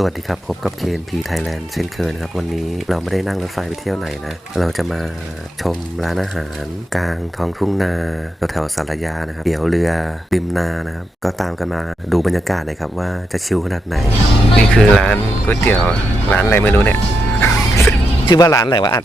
สวัสดีครับ พบกับ KNP Thailand เช่นเคยนะครับ วันนี้เราไม่ได้นั่งรถไฟไปเที่ยวไหนนะ เราจะมาชมร้านอาหาร กลางท้องทุ่งนาแถวๆสารยานะครับ เดี๋ยวเรือริมนานะครับ ก็ตามกันมาดูบรรยากาศเลยครับว่าจะชิลขนาดไหน นี่คือร้านก๋วยเตี๋ยวร้านอะไรไม่รู้เนี่ย ชื่อว่าร้านอะไรวะอัด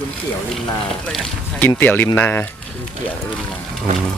กินเตี๋ยวริมนา กินเตี๋ยวริมนากินเตี๋ยวริมนาอืม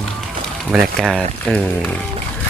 บรรยากาศเออ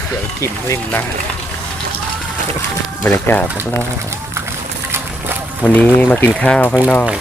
เตี๋ยวกิมริมนา บรรยากาศรอบๆวันนี้มากินข้าวข้างนอก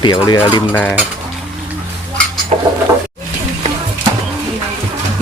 เตี๋ยวเรือริมนา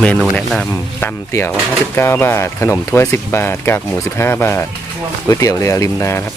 เมนูแนะนำตำเตี๋ยว 59 บาท ขนมถ้วย 10 บาท กากหมู 15 บาทก๋วยเตี๋ยวเรือริมนาครับ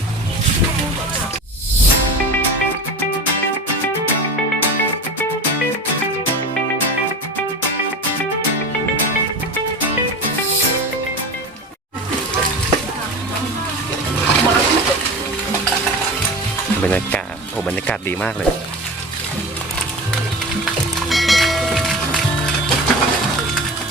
บรรยากาศโอ้บรรยากาศดีมากเลย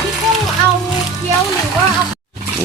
พี่กุ้งเอาเกี๊ยวหรือว่าเอา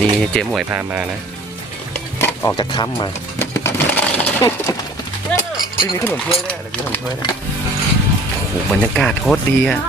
นี่เจ๊หมวยพามานะ ออกจากถ้ำมาไม่มีขนมถ้วยด้วยอะไรมีขนมถ้วยด้วยโอ้โหบรรยากาศโคตรดีอะ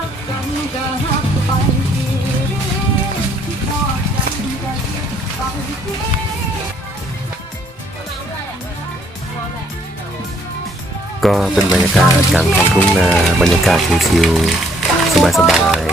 ก็เป็นบรรยากาศกลางท้องทุ่งนาบรรยากาศชิลๆสบายๆ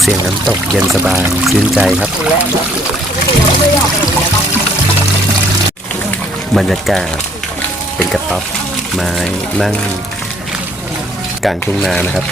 เสียงน้ำตกเย็นสบาย ชื่นใจครับ บรรยากาศเป็นกระต๊อบไม้นั่งกลางทุ่งนานะครับ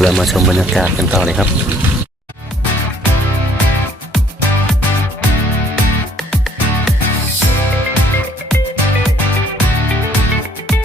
เรามาชมบรรยากาศกันต่อเลยครับ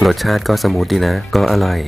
รสชาติก็สมูทดีนะ ก็อร่อย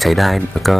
ใช้ได้แล้วก็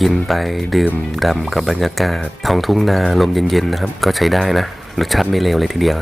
กินไปดื่มดำกับบรรยากาศท้องทุ่งนาลมเย็นๆนะครับ ก็ใช้ได้นะ รสชาติไม่เลวเลยทีเดียว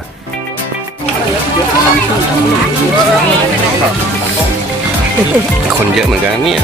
คนเยอะเหมือนกันเนี่ย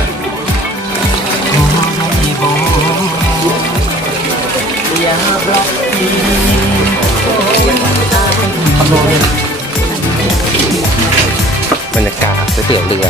บรรยากาศก๋วยเตี๋ยวเรือ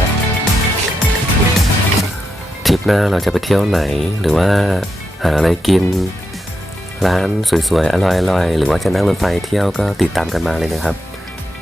ทริปหน้าเราจะไปเที่ยวไหน หรือว่าหาอะไรกิน ร้านสวยๆ อร่อยๆ หรือว่าจะนั่งรถไฟเที่ยวก็ติดตามกันมาเลยนะครับ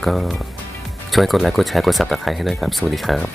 ก็ช่วยกดไลค์กดแชร์กด subscribe ให้ด้วยครับ สวัสดีครับ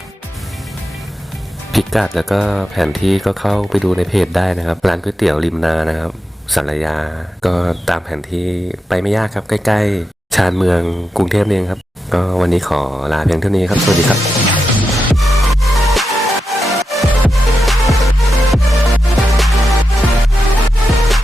พิกัดแล้วก็แผนที่ก็เข้าไปดูในเพจได้นะครับ ร้านก๋วยเตี๋ยวริมนานะครับสารยา ก็ตามแผนที่ไปไม่ยากครับ ใกล้ๆ ชานเมืองกรุงเทพเองครับ ก็วันนี้ขอลาเพียงเท่านี้ครับ สวัสดีครับ